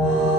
Oh.